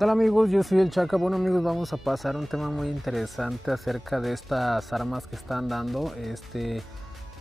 tal amigos? Yo soy el Chaca. Bueno amigos, vamos a pasar un tema muy interesante acerca de estas armas que están dando. Este,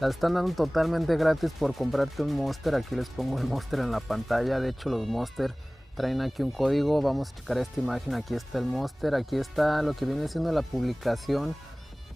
las están dando totalmente gratis por comprarte un monster. Aquí les pongo el monster en la pantalla. De hecho los monster traen aquí un código. Vamos a checar esta imagen. Aquí está el monster. Aquí está lo que viene siendo la publicación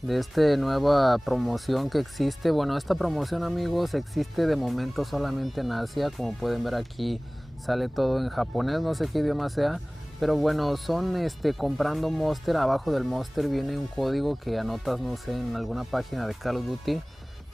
de esta nueva promoción que existe. Bueno, esta promoción amigos existe de momento solamente en Asia. Como pueden ver aquí sale todo en japonés. No sé qué idioma sea pero bueno, son este comprando Monster, abajo del Monster viene un código que anotas, no sé, en alguna página de Call of Duty.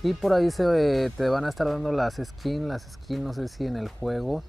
Y por ahí se te van a estar dando las skins, las skins no sé si en el juego,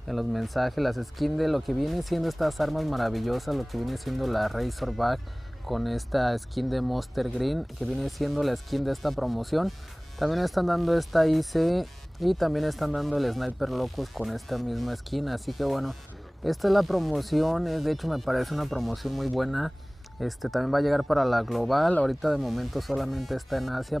en los mensajes, las skins de lo que viene siendo estas armas maravillosas, lo que viene siendo la Razorback con esta skin de Monster Green, que viene siendo la skin de esta promoción. También están dando esta IC y también están dando el Sniper Locos con esta misma skin, así que bueno, esta es la promoción, de hecho me parece una promoción muy buena. Este también va a llegar para la global. Ahorita de momento solamente está en Asia,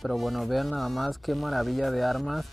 pero bueno, vean nada más qué maravilla de armas.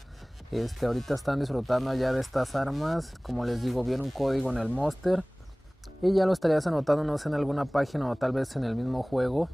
Este, ahorita están disfrutando allá de estas armas. Como les digo, viene un código en el Monster. Y ya lo estarías anotando, no sé, en alguna página o tal vez en el mismo juego.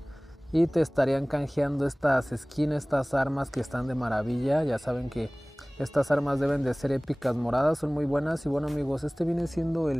Y te estarían canjeando estas skins, estas armas que están de maravilla. Ya saben que estas armas deben de ser épicas moradas, son muy buenas. Y bueno amigos, este viene siendo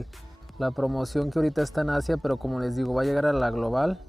la promoción que ahorita está en Asia, pero como les digo, va a llegar a la global.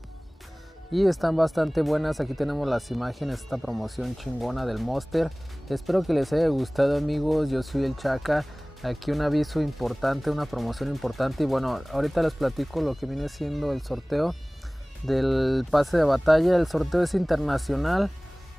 Y están bastante buenas, aquí tenemos las imágenes, esta promoción chingona del Monster. Espero que les haya gustado amigos, yo soy el Chaca. Aquí un aviso importante, una promoción importante. Y bueno, ahorita les platico lo que viene siendo el sorteo del pase de batalla. El sorteo es internacional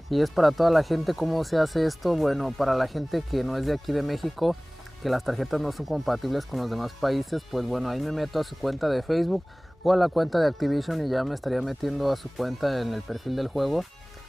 y es para toda la gente. ¿Cómo se hace esto? Bueno, para la gente que no es de aquí de México, que las tarjetas no son compatibles con los demás países, pues bueno, ahí me meto a su cuenta de Facebook o a la cuenta de Activision y ya me estaría metiendo a su cuenta en el perfil del juego.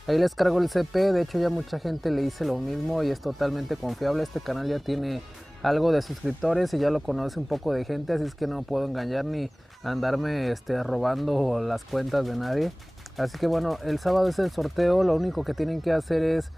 Ahí les cargo el CP, de hecho ya mucha gente le hice lo mismo y es totalmente confiable. Este canal ya tiene algo de suscriptores y ya lo conoce un poco de gente, así es que no puedo engañar ni andarme este, robando las cuentas de nadie. Así que bueno, el sábado es el sorteo, lo único que tienen que hacer es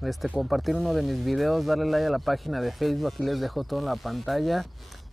este, compartir uno de mis videos, darle like a la página de Facebook, aquí les dejo todo en la pantalla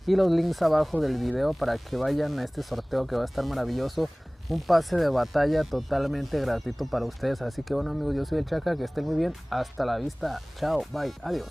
y los links abajo del video para que vayan a este sorteo que va a estar maravilloso. Un pase de batalla totalmente gratuito para ustedes. Así que bueno amigos, yo soy el Chaca, que estén muy bien. Hasta la vista. Chao, bye, adiós.